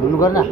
Dulu kan lah.